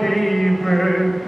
Stay firm.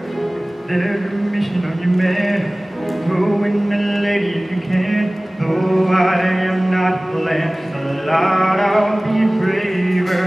There's a mission on your man. Throw in the lady if you can. Though I am not Lancelot, I'll be braver.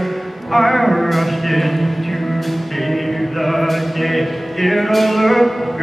I rush in to save the day. It'll look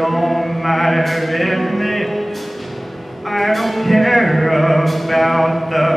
on my resume. I don't care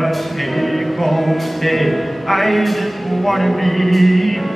about take-home pay. I just wanna be.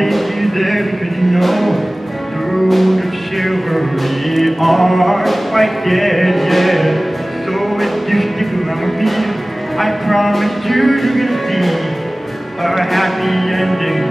Take you there because you know through the chivalry aren't quite dead yet. So if you stick around with me, I promise you you're gonna see a happy ending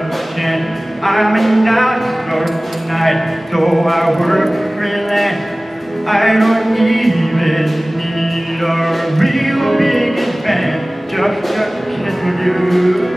I'm an outlaw tonight, so I work freelance. I don't even need a real big band, just a kiss with you.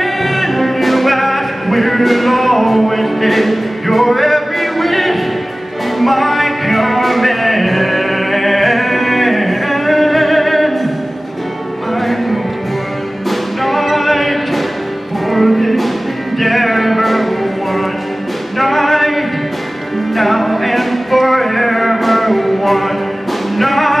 now and forever one. Now